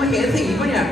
มาเหสีปะเนี่ย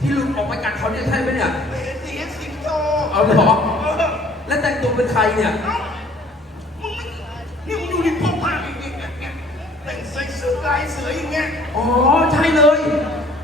ที่หลุดออกมาจากเขาเนี่ยใช่ปะเนี่ย เห็นสีสิงโตเอาเหรอ เออแล้วแต่งตัวเป็นใครเนี่ย เอ้ามึงไม่นี่มึงดูดิพวกผ้าอย่างเงี้ยเนี่ยแต่งใส่เสื้อลายเสืออย่างเงี้ยอ๋อใช่เลย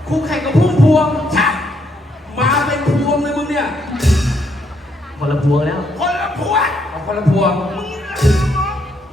คู่แข่งกับพุ่มพวงใช่มาเป็นพวงเลยมึงเนี่ยคนละพวงแล้วคนละพวกเอาคนละพวงมึงนี่นะ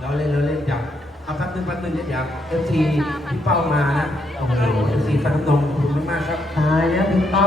น้องเราเล่นเราเล่นจับ เอาแป๊บนึงแป๊บนึงอย่าอย่าเอฟซีพี่เป้ามานะโอ้โหเอฟซีฟันน้ำนมขอบคุณมากๆครับตายแล้วพี่เป้า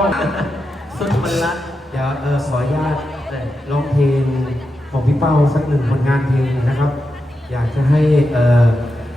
สุดมันรักเดี๋ยวเออขออนุญาตร้องเพลงของพี่เป้าสักหนึ่งผลงานเพลงนะครับ อยากจะให้เอ่อ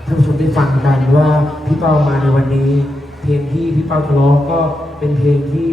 ท่านผู้ชมได้ฟังกันว่าพี่เป้ามาในวันนี้ เพลงที่พี่เป้าจะร้องก็เป็นเพลงที่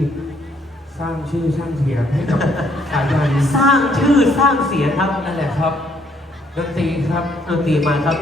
สร้างชื่อสร้างเสียงให้กับสายยันสร้างชื่อสร้างเสียงครับนั่นแหละครับดนตรีครับดนตรีมาครับ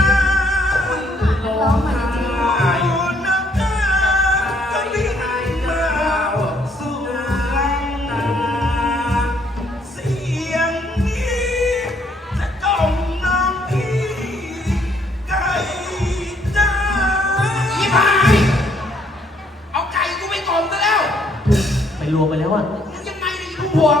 รวมไปแล้วอะมึงยังไงเนี่ยอีพุ่มพวง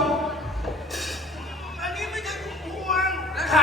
อันนี้ไม่ใช่พุ่มพวง แล้วใคร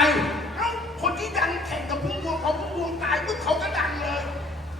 เอ้า คนที่ดังแข่งกับพุ่มพวงเขาพุ่มพวงตายปุ๊บเขาก็ดังเลย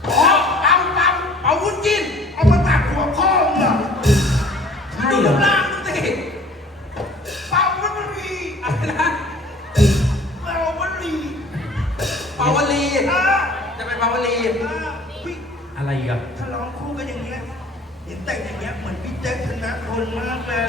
อ๋อเป่าเป่าเป่าวุ้นจินเอามาตัดหัวข้อมึงเหรอใช่ดูเหรรูอปร่างมึงสิเป่าวัลีอะไรนะเป่าวัลีเป่าวลีอ่าจะเป็นเป่าวลีอ่าพี่อะไรอีกอะถ้าร้องคู่กันอย่างเงี้ย เห็นแต่งอย่างเงี้ยเหมือนพี่แจ็คธนพลมากเลย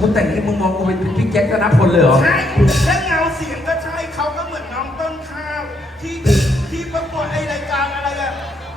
คนแต่งนี้มึงมองกูเป็นพี่แจ็คธนพลเลยเหรอ ใช่และเงาเสียงก็ใช่เขาก็เหมือนน้องต้นข้าวที่ที่ประกวดไอรายการอะไรอะ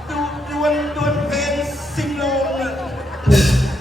ดูดวลดวลเพลงซิงโลงอะ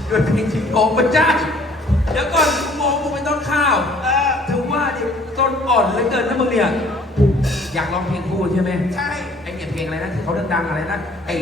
ด้วยเพลงชิงโกงไม่ใช่เดี๋ยวก่อนกูมองกูเป็นต้นข้าวเออถือว่าดิต้นอ่อนเหลือเกินนะมึงเนี่ย อยากร้องเพลงคู่ใช่ไหม ใช่ไอ้ เนี่ยเพลงอะไรนะที่เขาดังๆอะไรนะไอ้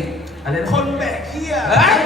อะไรนะคนแบกเขี้ยเฮ้ย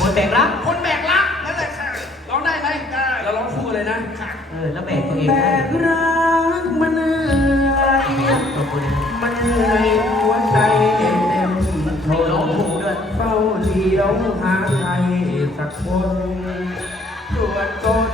คนแบกรักคนแบกรักนั่นแหละค่ะร้องได้ไหมได้เราร้องคู่เลยนะค่ะเออแล้วแบกตัวเองแบได้กรักมันเหนื่อยขอบคุณนะมันเหนื่อยหัวใจเต็มทนร้องถูกด้วยเฝ้าเลี้ยวหาใครสักคนตรวจตน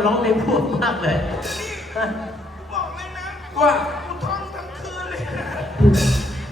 มึงสองคนร้องในพวกมากเลย บอกเลยนะว่า กูท่องทั้งคืนเลยนะ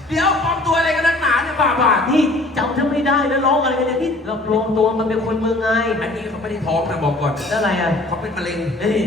เดี๋ยวปลอมตัวอะไรกันนักหนาเนี่ยบาบาทนี่จำฉันไม่ได้นะร้องอะไรกันเนี่ยนี่เราลงตัวมันเป็นคนเมืองไงอันนี้เขาไม่ได้ท้องนะบอกก่อนแล้วอะไรอะ เขาเป็นมะเร็งเอ้ย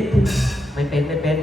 ไม่เป็นไม่เป็น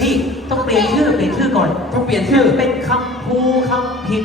นี่ต้องเปลี่ยนชื่อเปลี่ยนชื่อก่อน ต้องเปลี่ยนชื่อ เป็นคำภูคำผิด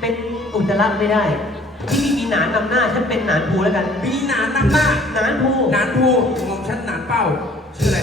เป็นอุจจาระไม่ได้ที่นี่มี หนานนำหน้าฉันเป็นหนานภูแล้วกันมีหนานนำหน้าหนานภูหนานภูมองฉันหนานเป้า ชื่ออะไร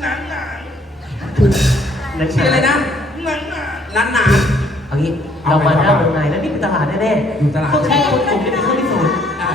หนังหนังหนานชื่ออะไรนะหนังหนังหนานหนานเอางี้เรามาหน้าเมืองในแล้วนี่เป็นตลาดแน่ๆอยู่ตลาดต้องใช้คนกลุ่มเป็นเครื่องพิสูจน์อะ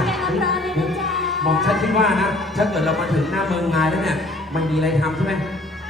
มองฉันคิดว่านะ ถ้าเกิดเรามาถึงหน้าเมืองงายแล้วเนี่ย มันมีอะไรทำใช่ไหม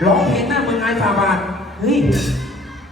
ร้องเพลงหน้าเมืองงายฟาบาทเฮ้ย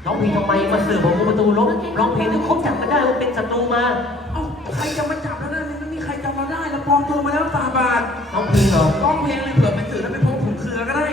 ร้องเพลงทำไมมาสืบของประตูร้องร้องเพลงที่เขาจับมาได้ว่าเป็นศัตรูมาเอ้าใครจะมาจับแล้วนะไม่มีใครจำเราได้เราปลอมตัวมาแล้วฟาบาทร้องเพลงเหรอร้องเพลงเลยเผื่อไปสื่อแล้วไปพบขุนเครือก็ได้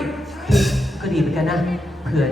ก็ดีเหมือนกันนะเผื่อ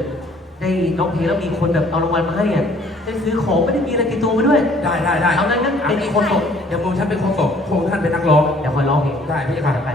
ได้ร้องเพลงแล้วมีคนแบบเอารางวัลมาให้อะได้ซื้อของไม่ได้มีอะไรติดตัวมาด้วย ได้ได้ได้เอางั้นงั้นเป็นโฆษกเดี๋ยวมองฉันเป็นโฆษกพวกท่านเป็นนักร้องเดี๋ยวคอยร้องเพลงได้พี่ค่ะไป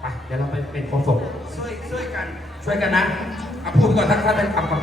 ไปเดี๋ยวเราไปเป็นโฆษกช่วยช่วยกัน ช่วยกันนะเอาพูดก่อนทักท่านเป็นคำก่อน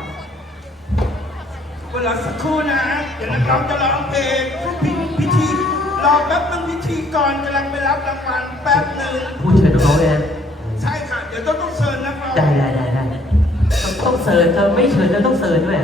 เวลาสักครู่นะ เดี๋ยวนักร้องจะร้องเพลงพพิธีรอแป๊บนึงพิธีกรกำลังไปรับรางวัลแป๊บหนึ่งผู้เชิญน้องเองใช่ค่ะ เดี๋ยวต้องต้องเชิญนักร้องได้ได้ได้ได้ต้องต้อเสิร์ชเธอไม่เชิญเธอต้องเสิร์ด้วย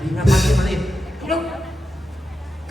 ดีนะพักที่มาเลย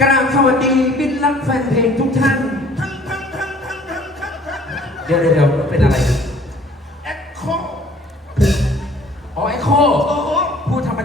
กราบสวัสดีบินรับแฟนเพลงทุกท่าน ทั้งทั้งทั้งทั้งทั้งทั้งเดี๋ยวเดี๋ยวเป็นอะไรน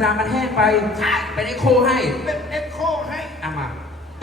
พูดธรรมดามันแห้งไปเป็นไอโคให้เป็นแอคโคให้อามา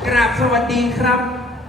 กราบสวัสดีครับ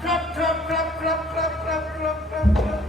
ครับครับครับครับครับครับครับครับครับ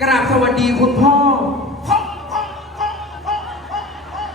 กราบสวัสดีคุณพ่อห้องห้องห้องห้องห้องห้อง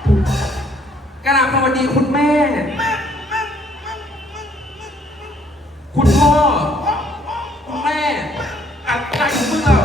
กราบสวัสดีคุณแม่แม่งแม่งแม่งแม่งคุณพ่อห้องห้องคุณแม่อะไรของมึงเหรอ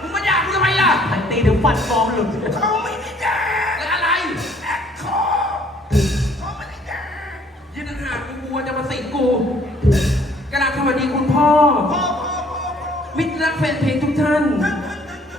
มึงมาด่ากูทำไมล่ะอันตีเดี๋ยวฟันฟองหลุดเขาไม่ได้ กูกราบสวัสดีคุณพ่อ มิตรรักแฟนเพลงทุกท่าน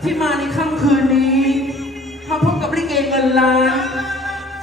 ที่มาในค่ำคืนนี้ มาพบกับลิเกเงินล้าน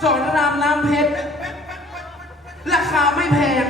สอนรามน้ำเพชร ราคาไม่แพง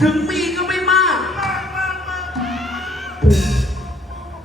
ถึงมีก็ไม่มาก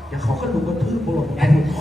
อย่าเขาก็ดูกระทืบบนแอคโค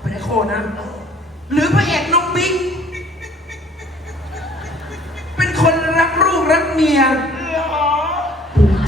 เป็นแอคโคนะ หรือพระเอกน้องบิ๊ก เป็นคนรักลูกรักเมีย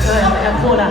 เออแอปโคล่ะ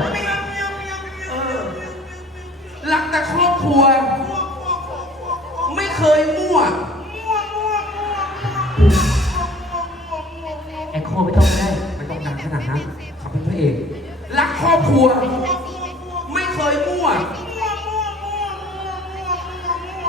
รักแต่ครอบครัว ไม่เคยมั่ว แอปโคไม่ต้องได้ไม่ต้องดัง ขนาดนั้นเขาเป็นพระเอก รักครอบครัว ไม่เคยมั่ว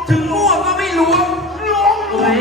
ถึงมั่วก็ไม่ล้วงเฮ้ย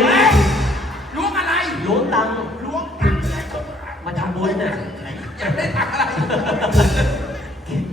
ล้วงอะไรล้วงตังค์มาทำบุญน่ะอยากได้ตังค์อะไร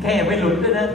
แค่ไม่หลุดด้วยนะ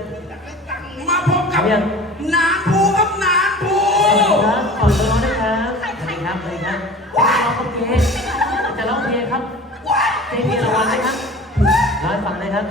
มาพบกับเอายังนานภูครับนานภูครับขอตัวร้องด้วยครับสวัสดีครับสวัสดีครับร้องกับเจ๊ เจ๊มีรางวัลไหมครับร้องให้ฟังเลยครับ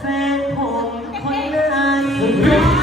แฟนผมคนไหน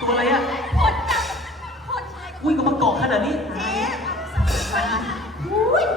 ตัวอะไรอะอุ้ยก็มาเกาะขนาดนี้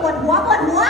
ปวดหัวปวดหัว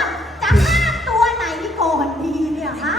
จะห้ามตัวไหนก่อนดีเนี่ยฮะ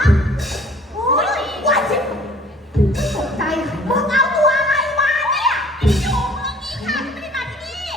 โอ้ยว่าจิตกใจมึงเอาตัวอะไรมาเนี่ยอยู่เมืองนี้ค่ะไม่ได้มาที่นี่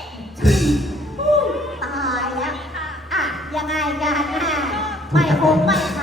อุ้ยตายแล้วอะยังไงกันน่ะไม่คงไม่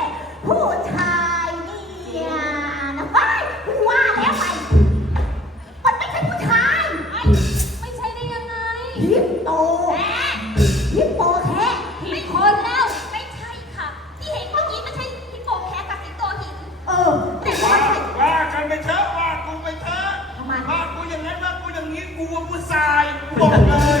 าผู้ชายบอกเลย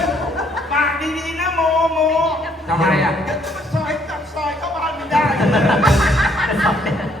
ปากดีๆนะโมโมทำไมอะเดี๋ยวจะมาซอยจับซอยเข้าบ้านไม่ได้เ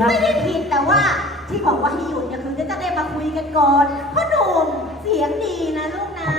ครับไม่ได้ผิดแต่ว่าที่บอกว่าให้หยุดเนี่ยคือจะได้มาคุยกันก่อนเพราะหนุ่มเสียงดีนะลูกนะ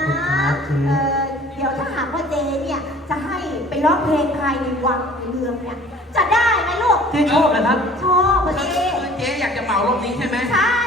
เออเดี๋ยวถ้าหากว่าเจเนี่ยจะให้ไปร้องเพลงภายในวังในเมืองเนี่ยจะได้ไหมลูกเจ๊ชอบนะครับ ชอบพอดีเจ๊อยากจะเหมารอบนี้ใช่ไหมใช่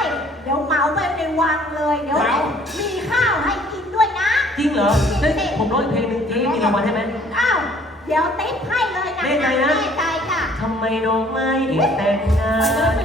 เดี๋ยวเหมาไปในวังเลยเดี๋ยวเหมามีข้าวให้กินด้วยนะ จริงเหรอเฮ้ยผมร้องอีกเพลงหนึ่งเจ๊มีรางวัลให้ไหมอ้าว เดี๋ยวติ๊บให้เลยนะแน่ใจค่ใจจ้ะทำไมน้องไม่แต่งงาน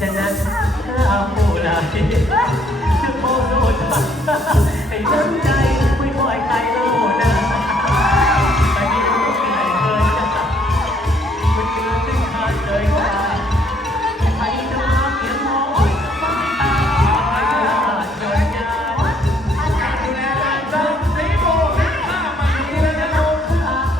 จะนัดข้าผู้ไรจะโพสต์โดนเป็นน้ำใจไม่ปล่อยใจเลย